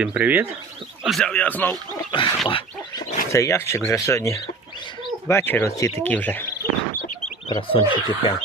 Всім привіт! Взяв я знов О, цей ящик вже сьогодні вечір, оці такі вже красунчики прям,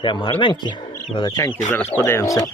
прям гарненькі, величенькі. Зараз подивимося.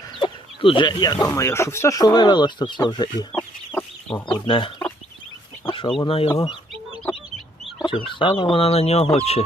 Тут же я думаю, що все, що вивелось, то все вже і О, одне. А що вона його? Чи встала вона на нього, чи,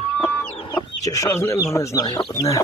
чи що з ним, ну не знаю. Одне,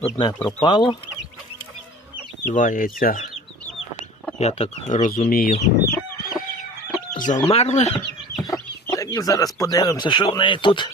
одне пропало. Два яйця я так розумію, завмерли. Так і зараз подивимося, що в неї тут.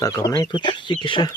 Так, а в неї тут щось тільки ще.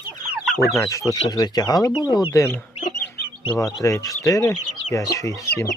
Одна, чи тут щось витягали були? Один, два, три, чотири, п'ять, шість, сім,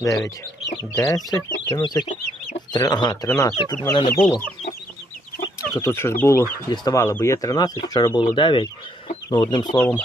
дев'ять, десять, одинадцять, три. Ага, тринадцять. Тут мене не було. То тут щось було, діставали, бо є 13, вчора було 9. Ну, одним словом,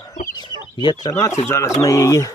є 13, зараз ми її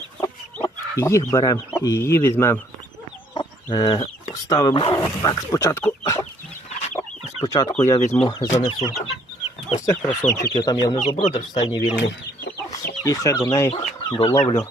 їх беремо, її візьмемо. Е, поставимо. Так, спочатку. Спочатку я візьму, занесу ось цих красунчиків, там є внизу бродер в стайні вільний. І ще до неї доловлю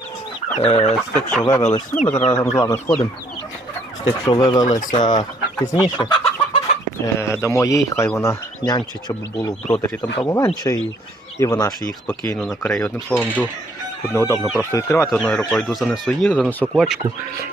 е, з тих, що вивелись. Ну, ми зараз з вами сходимо. З тих, що вивелися пізніше. Е, дамо їй, хай вона нянчить, щоб було в бродері там там і, вона ж їх спокійно накриє. Одним словом, йду. Тут неудобно просто відкривати одною рукою. Йду занесу їх, занесу квочку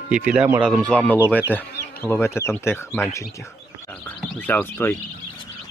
і підемо разом з вами ловити, ловити там тих меншеньких. Так, взяв той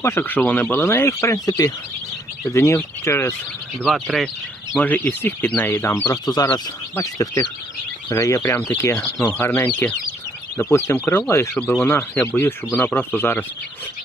кошик, що вони були. Ну, їх, в принципі, днів через 2-3, може і всіх під неї дам. Просто зараз, бачите, в тих вже є прям таке ну, гарненьке, допустимо, крило, і щоб вона, я боюсь, щоб вона просто зараз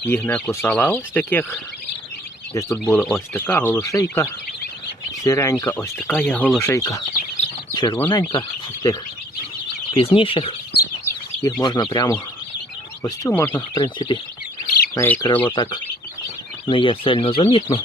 їх не кусала. А ось таких, десь тут була ось така голошейка сіренька, ось така є голошейка, червоненька, з тих пізніших. Їх можна прямо ось цю можна, в принципі, на її крило так не є сильно замітно.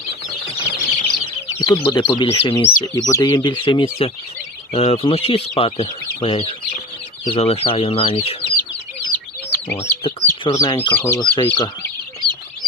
І тут буде побільше місця, і буде їм більше місця е, вночі спати, бо я їх залишаю на ніч. Ось така чорненька голошейка.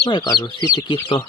Ну, я кажу, всі такі, хто,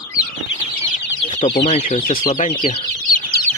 хто поменшує, це слабенькі,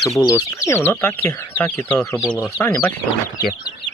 що було останнє, воно так і, так і того, що було останнє. Бачите, воно таке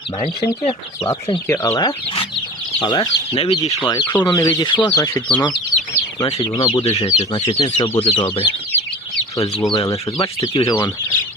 меншеньке, слабшеньке, але, але не відійшло. Якщо воно не відійшло, значить воно, значить воно буде жити, значить все буде добре. Щось зловили, щось. Бачите, ті вже вон,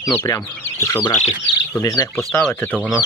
ну прям, якщо брати, поміж них поставити, то воно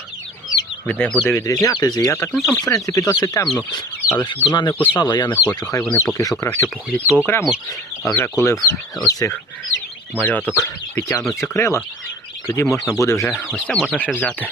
від них буде відрізнятися. Я так, ну там в принципі досить темно, але щоб вона не кусала, я не хочу. Хай вони поки що краще походять по окремо, а вже коли в оцих мальоток підтягнуться крила, тоді можна буде вже ось це можна ще взяти.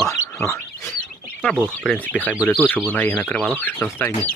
О, о. Або, в принципі, хай буде тут, щоб вона їх накривала. Хоча там в стайні,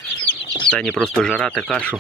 стайні просто жара така, що,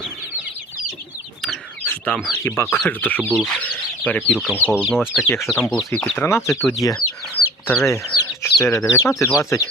там хіба кажуть, що було перепілкам холодно. Ось таких, що там було скільки 13, тут є 3, 4, 19, 20,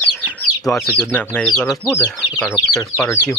21 в неї зараз буде. Кажу, через пару днів.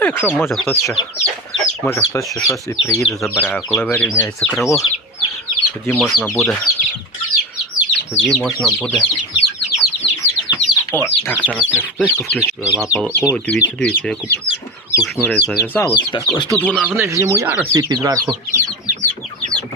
Ну, якщо може хтось ще може хтось ще щось і приїде, забере. А коли вирівняється крило, тоді можна буде. Тоді можна буде. О, так, зараз треба вписку включити. Лапало. О, дивіться, дивіться, як у, шнури зав'язалось. Так, ось тут вона в нижньому ярусі підверху.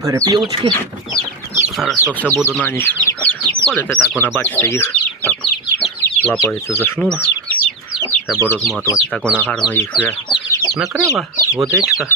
Перепілочки. Зараз то все буду на ніч. Ходите так, вона бачите, їх так лапається за шнур. Треба розмотувати. Так вона гарно їх вже накрила, водичка,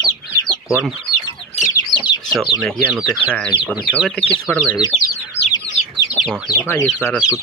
корм. Все, у них є, ну тихенько. Ну чого ви такі сварливі? О, і вона їх зараз тут.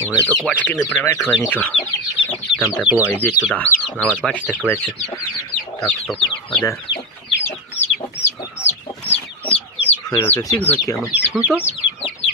Вони до квачки не привикли, нічого. Там тепло, йдіть туди. Вона вас, бачите, кличе. Так, стоп. А де? Що я вже всіх закинув? Ну то.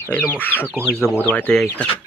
Я думаю, що когось забув. Давайте я їх так.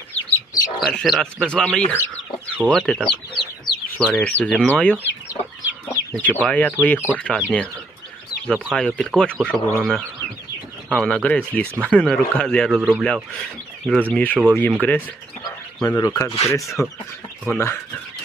Перший раз без вами їх. Що ти так? Сваришся зі мною? Не чіпаю я твоїх курчат, ні. Запхаю під кочку, щоб вона. А, вона гриз їсть. У мене на руках я розробляв, розмішував їм гриз. У мене рука з гризу. Вона.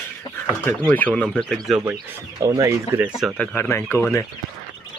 Я думаю, що вона мене так дзьобає. А вона їсть гриз. Все, так гарненько вони.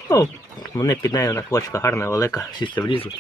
Ну, вони під нею на квочка гарна, велика, всі влізли.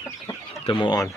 Тому он.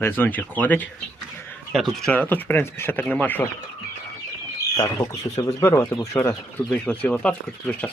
Лизунчик ходить. Я тут вчора, тут в принципі ще так нема що. Так, фокусуся визбирувати, бо вчора тут вийшла ціла тачка, тут весь час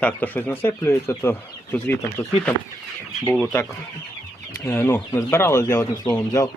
так, то щось насиплюється, то, то звітом, то звітом. Було так, е, ну, не збиралось, я одним словом взяв,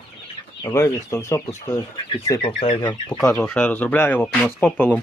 вивіз, то все пустив, підсипав, так як я показував, що я розробляю, вапно з попелом,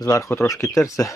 зверху трошки тирси.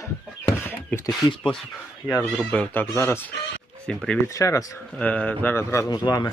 І в такий спосіб я розробив. Так, зараз всім привіт ще раз. Е, зараз разом з вами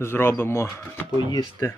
зробимо поїсти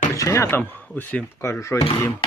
печенятам усім, покажу, що я їм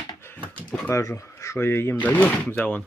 покажу, що я їм даю. Взяв он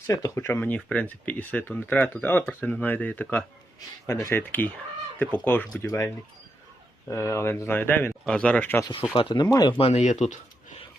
сито, хоча мені в принципі і сито не треба туди, але просто не знаю, де є така. У мене ще є такий типу ковш будівельний. Е, але не знаю де він. А зараз часу шукати немає. В мене є тут,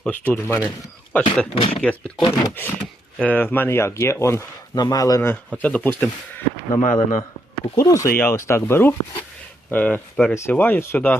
ось тут в мене, бачите, мішки з-під корму. Е, в мене як? Є он намелене, оце, допустимо, намелена кукурудза. Я ось так беру, е, пересіваю сюди.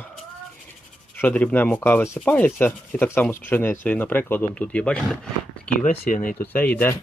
Що дрібне мука висипається, і так само з пшеницею. Наприклад, он тут є, бачите, такий висіяний, то це йде,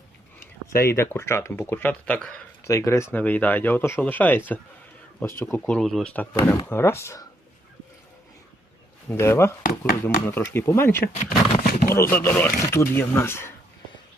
це йде курчатом, бо курчата так цей гриз не виїдають. А ото, що лишається, ось цю кукурудзу ось так беремо. Раз. Дева. Кукурудзи можна трошки поменше. Кукурудза дорожча. Тут є в нас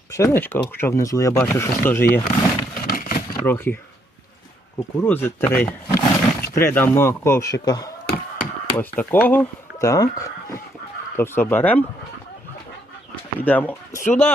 пшеничка, хоча внизу я бачу, що теж є трохи кукурудзи. Три. Три дамо ковшика ось такого. Так. То все беремо. Йдемо сюди.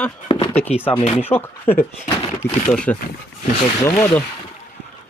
Такий самий мішок. Тільки то, що мішок заводу.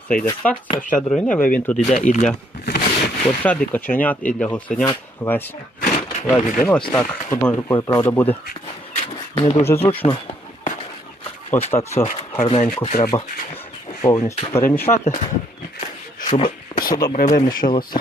Це йде старця, щедрої неви, він тут йде і для курчат, і каченят, і для гусенят. Весь весь один. Ось так. Одною рукою, правда, буде не дуже зручно. Ось так все гарненько треба повністю перемішати, щоб все добре вимішалося.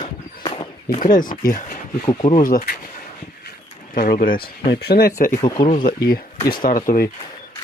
І гриз, і, і кукуруза. Кажу гриз. Ну і пшениця, і кукуруза, і, і стартовий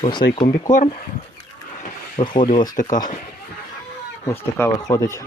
оцей комбікорм. Виходить ось така. Ось така виходить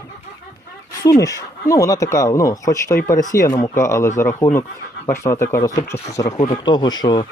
суміш. Ну, вона така, ну, хоч то і пересіяна мука, але за рахунок, бачите, вона така розсипчаста за рахунок того, що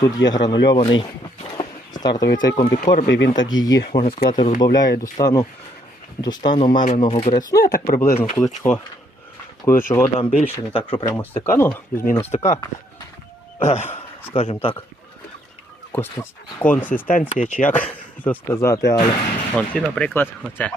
тут є гранульований стартовий цей комбікорм, і він так її, можна сказати, розбавляє до стану, до стану меленого гризу. Ну, я так приблизно, коли чого, коли чого дам більше, не так, що прямо стика, ну, плюс-мінус така, скажімо так, консистенція, чи як це сказати, але вон ці, наприклад, оце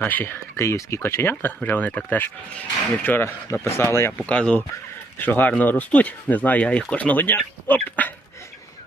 наші київські каченята, вже вони так теж мені вчора написали, я показував, що гарно ростуть. Не знаю, я їх кожного дня. Оп!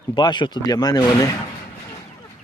Бачу, то для мене вони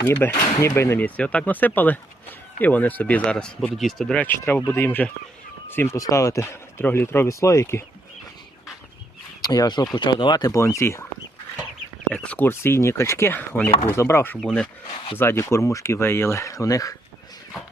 ніби, ніби на місці. Отак насипали, і вони собі зараз будуть їсти. До речі, треба буде їм вже всім поставити трьохлітрові слоїки. Я що почав давати, бо ці екскурсійні качки, вон я був забрав, щоб вони ззаді кормушки виїли. У них,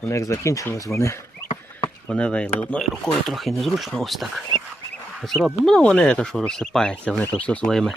у них закінчилось, вони, вони виїли. Одною рукою трохи незручно, ось так. Зробимо. Ну вони то, що розсипаються, вони то все своїми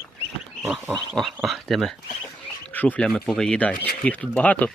о, о, о, о, тими шуфлями повиїдають. Їх тут багато,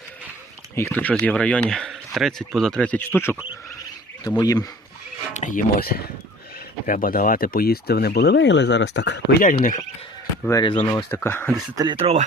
їх тут щось є в районі 30 поза 30 штучок, тому їм, їм ось треба давати поїсти. Вони були виїли, зараз так поїдять в них. Вирізана ось така 10-літрова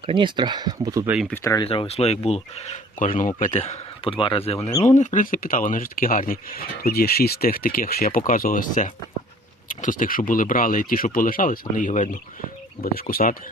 каністра, бо тут їм півтора літровий слоїк було кожному пити по два рази. Вони, ну, вони, в принципі, так, вони ж такі гарні. Тут є шість тих таких, що я показував ось це. То з тих, що були брали, і ті, що полишалися, вони їх видно. Будеш кусати.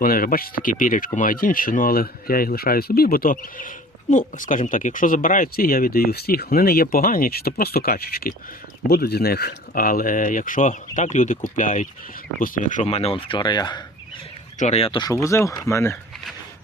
Вони вже, бачите, таке пірячко мають інші, ну але я їх лишаю собі, бо то, ну, скажімо так, якщо забирають ці, я віддаю всіх. Вони не є погані, чи то просто качечки. Будуть з них. Але якщо так люди купляють, допустимо, якщо в мене он вчора я вчора я то, що возив, в мене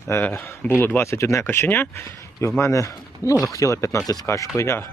е, було 21 каченя, і в мене ну, захотіло 15 з качкою. Я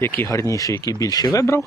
які гарніші, які більші вибрав.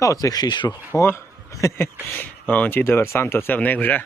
А оцих шість що, о, а ті диверсанти, це в них вже,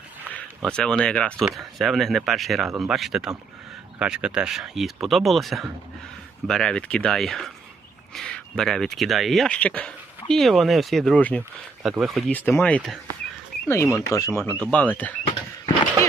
оце вони якраз тут. Це в них не перший раз. Вон, бачите, там качка теж їй сподобалося. Бере, відкидає, бере, відкидає ящик. І вони всі дружні. Так, ви хоч їсти маєте. Ну їм теж можна додати.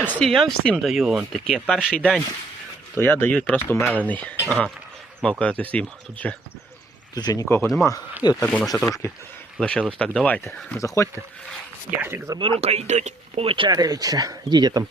І всі, я всім даю он таке. Перший день, то я даю просто мелений. Ага, мав казати всім. Тут же, тут же нікого нема. І отак воно ще трошки лишилось. Так, давайте, заходьте. Ящик заберу, ка йдуть повечеряють ще. Йдіть там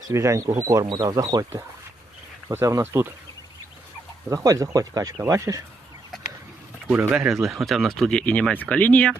свіженького корму дав, заходьте. Оце в нас тут. Заходь, заходь, качка, бачиш? Кури вигризли. Оце в нас тут є і німецька лінія.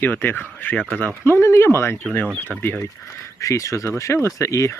І отих, що я казав, ну вони не є маленькі, вони вон там бігають. Шість, що залишилося, і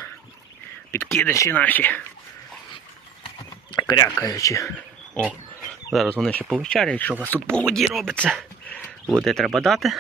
підкидиші наші. Крякаючи. О, зараз вони ще повечеряють, що у вас тут по воді робиться. Води треба дати.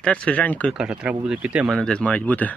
Теж свіженько каже, треба буде піти, в мене десь мають бути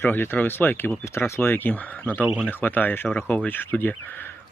трьохлітрові слойки, бо півтора слоїк їм надовго не вистачає, ще враховуючи, що тут є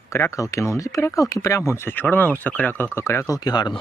крякалки. Ну, ці крякалки прямо, це чорна оця крякалка, крякалки гарно.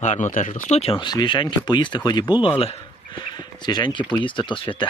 Гарно теж ростуть. Свіженькі поїсти хоч і було, але свіженькі поїсти то святе.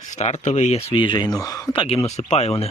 Стартовий є свіжий. Ну, так їм насипаю, вони,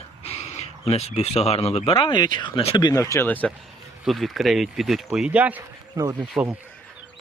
вони собі все гарно вибирають, вони собі навчилися. Тут відкриють, підуть, поїдять. Ну, одним словом,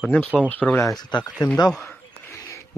одним словом справляються. Так, тим дав.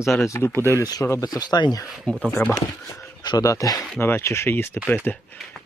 Зараз йду подивлюсь, що робиться в стайні, бо там треба що дати на вечір ще їсти, пити.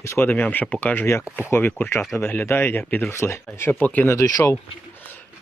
І сходимо я вам ще покажу, як пухові курчата виглядають, як підросли. А ще поки не дійшов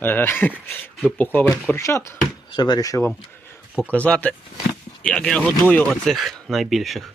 е, до пухових курчат, ще вирішив вам показати, як я годую оцих найбільших.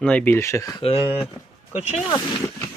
Найбільших е, коченят.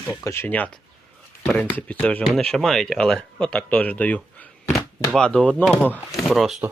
О, коченят. В принципі, це вже вони ще мають, але отак теж даю. Два до одного просто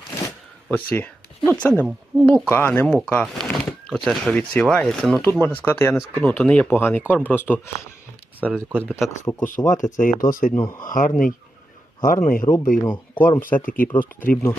оці. Ну, це не мука, не мука. Оце, що відсівається. Ну тут можна сказати, я не ну, то не є поганий корм, просто зараз якось би так сфокусувати. Це є досить ну, гарний, гарний, грубий ну, корм, все-таки просто дрібно,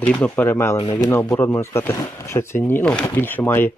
дрібно перемелений. Він наоборот, можна сказати, що ціні, ну, більше має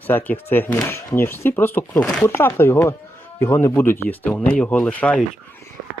всяких цих, ніж, ніж ці. Просто ну, курчата його, його не будуть їсти. Вони його лишають,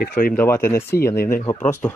якщо їм давати насіяний, вони його просто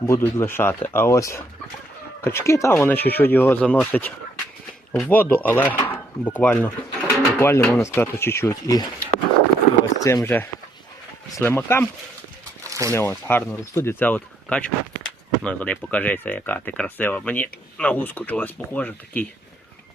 будуть лишати. А ось качки там, вони чуть-чуть його заносять в воду, але буквально, буквально можна сказати, чуть-чуть. І, ось цим же слимакам вони ось гарно ростуть. І ця от качка. Ну, туди покажися, яка ти красива. Мені на гуску чогось похоже, такий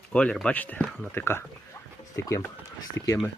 колір, бачите? Вона така з, таким, з такими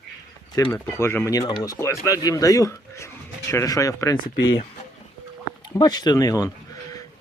цими похоже мені на гуску. Ось так їм даю. Через що я в принципі. Бачите, вони вон.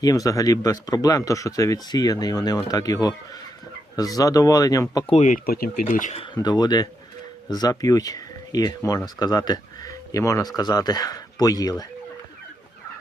Їм взагалі без проблем, то що це відсіяний, вони вон так його з задоволенням пакують, потім підуть до води, зап'ють і можна сказати, і можна сказати, поїли.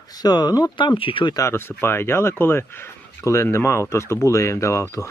Все, ну там чуть-чуть та розсипають, але коли, коли нема, от просто було, я їм давав, то,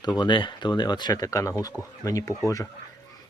то вони, то вони от ще така на гуску мені похожа.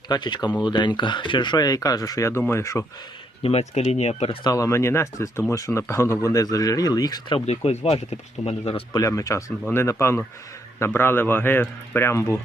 Качечка молоденька. Через що я і кажу, що я думаю, що німецька лінія перестала мені нестись, тому що, напевно, вони зажиріли. Їх ще треба буде якось зважити, просто в мене зараз полями часу. Вони, напевно, набрали ваги прям, бо,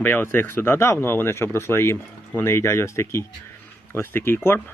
я оцих сюди дав, ну а вони щоб росли їм. Вони їдять ось такий, ось такий корм.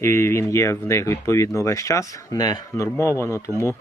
І він є в них відповідно весь час, не нормовано, тому,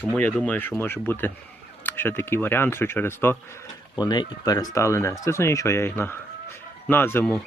тому я думаю, що може бути ще такий варіант, що через то вони і перестали нести. Це нічого, я їх на, на зиму,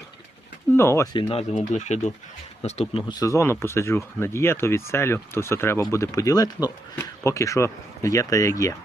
ну осінь на зиму ближче до наступного сезону посаджу на дієту, відселю, то все треба буде поділити. Ну, поки що є та як є.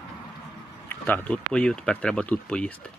Так, тут поїв, тепер треба тут поїсти.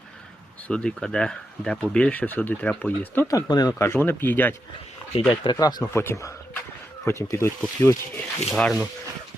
Сюди, де, де побільше, сюди треба поїсти. Ну так вони ну, кажуть, вони б їдять, їдять прекрасно, потім, потім підуть поп'ють і гарно.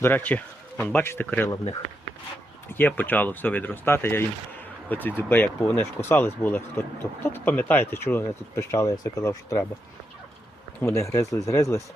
До речі, вон, бачите, крила в них є, почало все відростати. Я їм оці дзюби, як вони ж кусались були, хто, хто, хто то пам'ятаєте, чого вони тут пищали, я все казав, що треба. Вони гризлись, гризлись.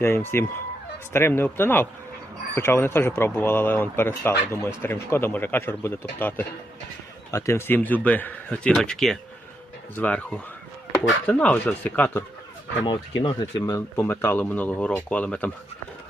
Я їм всім старим не обтинав. Хоча вони теж пробували, але он перестали. Думаю, старим шкода, може качур буде топтати. А тим всім зуби, оці гачки зверху. Пообтинав за секатор. Я мав такі ножниці по металу минулого року, але ми там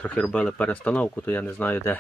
трохи робили перестановку, то я не знаю, де,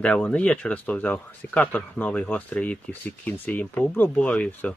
де вони є. Через то взяв секатор, новий гострий, і ті всі кінці їм пообрубував і все.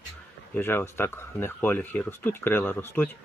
І вже ось так в них полюхи ростуть, крила ростуть,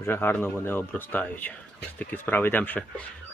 вже гарно вони обростають. Ось такі справи. Йдемо ще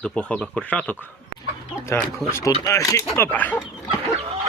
до похових курчаток. Так, ось тут наші. Опа.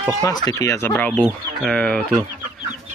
Похнастики я забрав був е, ту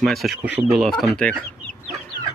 месочку, що було в тамтих,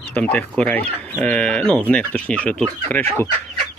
в тамтих курей. Е, ну, в них точніше ту кришку.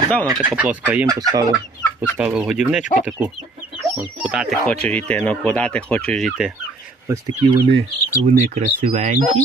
Да, вона така плоска, їм поставив, поставив годівничку таку. Куди ти хочеш йти, ну куди ти хочеш йти. Ось такі вони, вони красивенькі.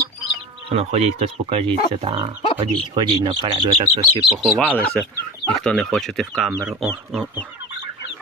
Ну, ходіть, хтось покажіться, та ходіть, ходіть наперед, ви так всі поховалися, ніхто не хоче йти в камеру. О, о, о.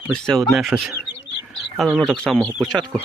Ось це одне щось. Але воно так з самого початку.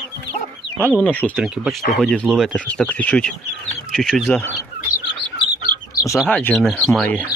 Але воно шустреньке, бачите, годі зловити щось так чуть-чуть, чуть-чуть за... загаджене має,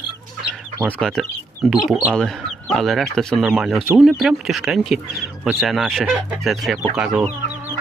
можна сказати, дупу, але, але решта все нормально. Ось вони прям тяжкенькі. Оце наше, це що я показував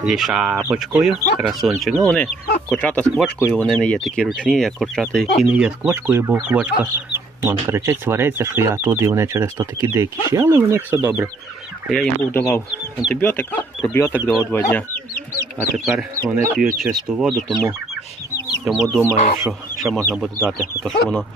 зі шапочкою, красунчик. Ну вони курчата з квочкою, вони не є такі ручні, як курчата, які не є з квочкою, бо квочка Вон кричать, свариться, що я тут і вони через то такі дикіші, але у них все добре. Я їм був давав антибіотик, пробіотик давав два дня. А тепер вони п'ють чисту воду, тому, тому думаю, що ще можна буде дати. То що воно,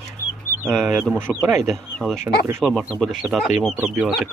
я думаю, що перейде, але ще не прийшло, можна буде ще дати йому пробіотик.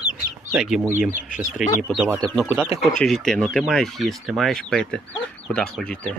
Ну, Як йому їм ще з три дні подавати. Ну куди ти хочеш йти? Ну ти маєш їсти, ти маєш пити. Куди хочеш йти?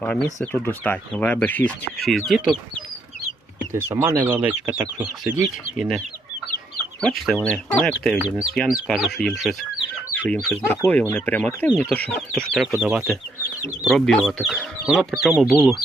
А місця тут достатньо. В тебе 6, 6 діток. Ти сама невеличка, так що сидіть і не. Бачите, вони, вони активні. Я не скажу, що їм щось, що їм щось бракує, вони прямо активні, то що, то, що треба подавати пробіотик. Воно при чому було,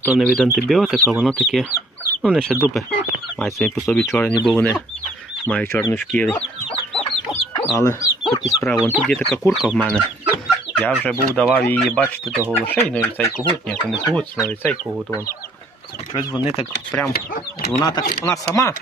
то не від антибіотика, воно таке, ну вони ще дупи мають самі по собі чорні, бо вони мають чорну шкіру. Але такі справи. Тут є така курка в мене. Я вже був давав її бачити до голошейної, цей когут, ні, це не когут, це навіть цей когут. Щось вони так прям. Вона так, вона сама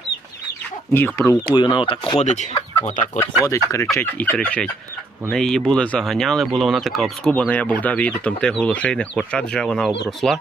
їх провокує, вона отак ходить, отак от ходить, кричить і кричить. Вони її були заганяли, була вона така обскубана, я був дав її до тих голошейних курчат, вже вона обросла,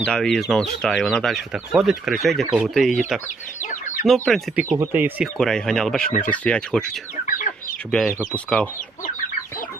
дав її знову стаю. Вона далі так ходить, кричить, а когути її так. Ну, в принципі, когути і всіх курей ганяли, бачиш, вони вже стоять, хочуть, щоб я їх випускав.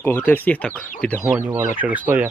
Когути всіх так підгонювали, через то я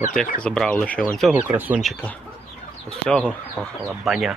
отих забрав лише вон цього красунчика. Ось цього, о, лабаня.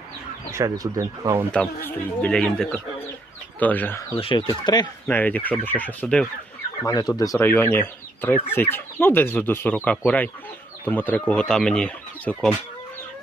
Ще десь один, а вон там стоїть біля індика. Теж лишив тих три, навіть якщо б ще щось садив. У мене тут десь в районі 30, ну десь до 40 курей, тому три когота мені цілком,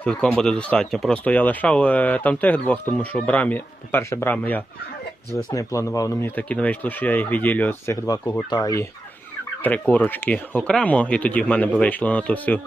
цілком буде достатньо. Просто я лишав е, там тих двох, тому що брамі, по-перше, брами я з весни планував, але мені так і не вийшло, що я їх відділю з цих два когота і три курочки окремо, і тоді в мене би вийшло на ту всю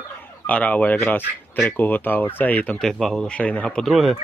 араву якраз три когота оце і там тих два голошейних. А по-друге,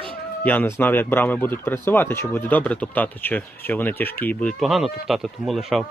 я не знав, як брами будуть працювати, чи буде добре топтати, чи, чи вони тяжкі і будуть погано топтати, тому лишав,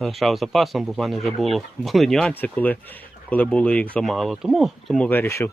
лишав запасом, бо в мене вже було, були нюанси, коли, коли було їх замало. Тому, тому вирішив.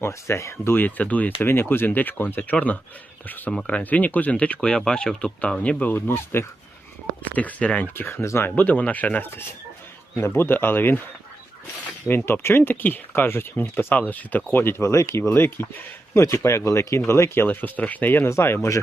Ось цей, дується, дується. Він якусь індичку, ця чорна, та що сама. Він якусь індичку я бачив, топтав, ніби одну з тих, з тих сіреньких. Не знаю, буде вона ще нестись. Не буде, але він він топче. Він такий, кажуть, мені писали, що так ходять великий, великий. Ну, типа як великий, він великий, але що страшне, я не знаю. Може,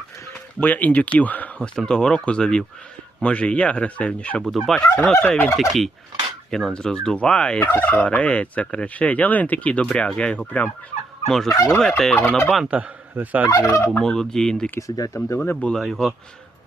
бо я індюків ось там того року завів. Може і я агресивніше буду бачити. Ну, це він такий. Він он роздувається, свариться, кричить. Але він такий добряк. Я його прям можу зловити, я його на банта висаджую, бо молоді індики сидять там, де вони були, а його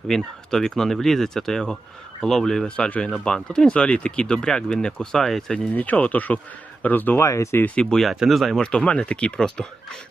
він в то вікно не влізеться, то я його ловлю і висаджую на бант. От він взагалі такий добряк, він не кусається, ні нічого, то що роздувається і всі бояться. Не знаю, може то в мене такий просто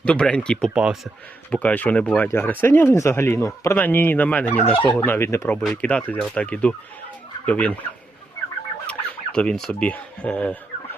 добренький попався, бо кажуть, що вони бувають агресивні, він взагалі, ну, принаймні ні на мене, ні на кого навіть не пробує кидати, я отак іду, то він, то він собі, е,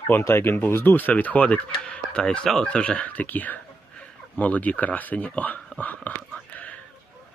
вон так він був здувся, відходить, та і все, це вже такі молоді красені. О, о, о.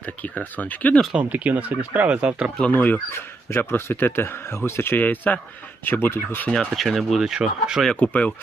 Такі красончики. Одним словом, такі у нас сьогодні справи. Завтра планую вже просвітити гусяче яйце, чи будуть гусенята, чи не будуть, що, що я купив.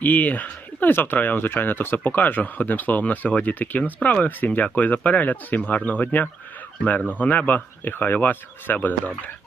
І, ну, і завтра я вам, звичайно, це все покажу. Одним словом, на сьогодні такі в нас справи. Всім дякую за перегляд, всім гарного дня, мирного неба і хай у вас все буде добре.